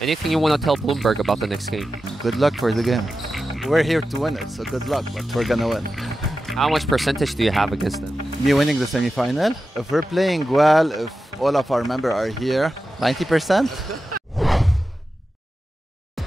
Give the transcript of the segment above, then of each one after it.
Anything you want to tell Bloomberg about the next game? Good luck for the game. We're here to win it, so good luck, but we're gonna win. How much percentage do you have against them? Me winning the semifinal. If we're playing well, if all of our members are here, 90%.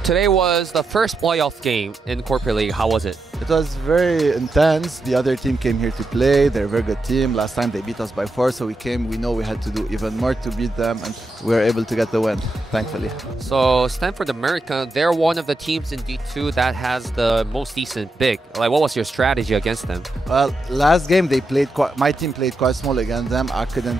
Today was the first playoff game in Corporate League. How was it? It was very intense. The other team came here to play. They're a very good team. Last time they beat us by four, so we came. We know we had to do even more to beat them, and we were able to get the win, thankfully. So Stanford America, they're one of the teams in D2 that has the most decent big. Like, what was your strategy against them? Well, last game they played. Quite, my team played quite small against them. I couldn't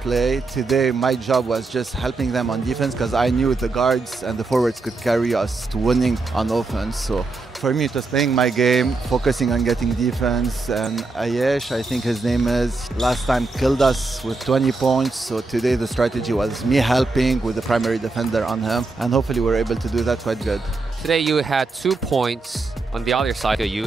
play today. My job was just helping them on defense because I knew the guards and the forwards could carry us to winning on offense. So for me, it was playing my game, focusing on getting defense. And Ayesh, I think his name is, last time killed us with 20 points. So today the strategy was me helping with the primary defender on him. And hopefully we're able to do that quite good. Today you had two points. On the other side, you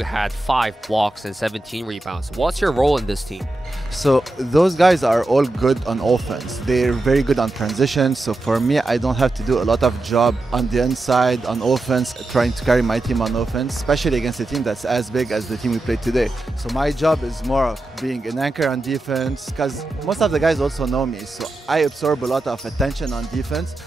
had five blocks and 17 rebounds. What's your role in this team? So those guys are all good on offense. They're very good on transition. So for me, I don't have to do a lot of job on the inside on offense, trying to carry my team on offense, especially against a team that's as big as the team we played today. So my job is more of being an anchor on defense because most of the guys also know me. So I absorb a lot of attention on defense,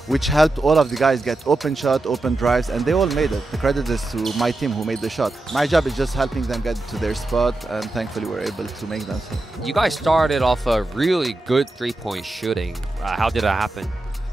which helped all of the guys get open shot, open drives, and they all made it. The credit is to my team who made the shot. My job is just helping them get to their spot, and thankfully we're able to make that. You guys started off a really good three-point shooting. Uh, how did that happen?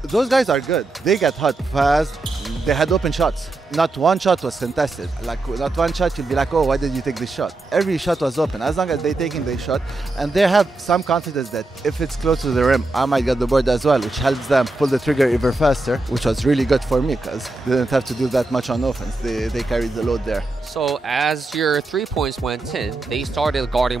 Those guys are good. They get hot fast. They had open shots. Not one shot was contested. Like not one shot, you'll be like, oh, why did you take this shot? Every shot was open. As long as they taking the shot, and they have some confidence that if it's close to the rim, I might get the board as well, which helps them pull the trigger even faster, which was really good for me because they didn't have to do that much on offense. They they carried the load there. So as your three points went in, they started guarding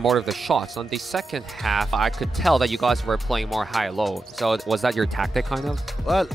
more of the shots. On the second half, I could tell that you guys were playing more high-low. So was that your tactic, kind of? Well,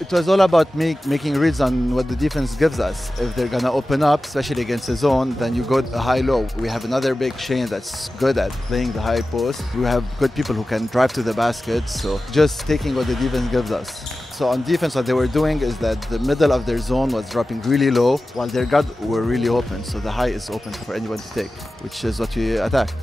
it was all about me making reads on what the defense gives us. If they're gonna open up, especially against the zone, then you go high-low. We have another big Shane that's good at playing the high post. We have good people who can drive to the basket. So just taking what the defense gives us. So on defense, what they were doing is that the middle of their zone was dropping really low, while their guard were really open. So the high is open for anyone to take, which is what we attacked.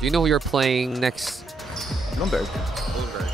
Do you know who you're playing next? Bloomberg.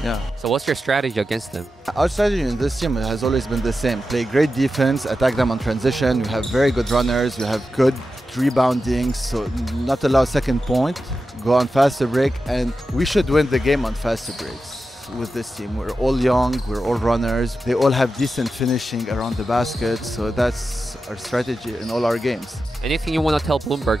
Yeah. So what's your strategy against them? Our strategy in this team has always been the same. Play great defense, attack them on transition. We have very good runners. We have good rebounding, so not allow second point. Go on faster break, and we should win the game on faster breaks with this team. We're all young, we're all runners. They all have decent finishing around the basket, so that's our strategy in all our games. Anything you want to tell Bloomberg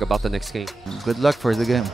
about the next game? Good luck for the game.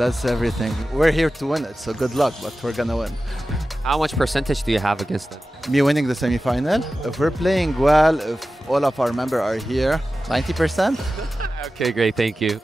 That's everything. We're here to win it, so good luck, but we're gonna win. How much percentage do you have against them? Me winning the semifinal. If we're playing well, if all of our members are here, 90%. okay, great. Thank you.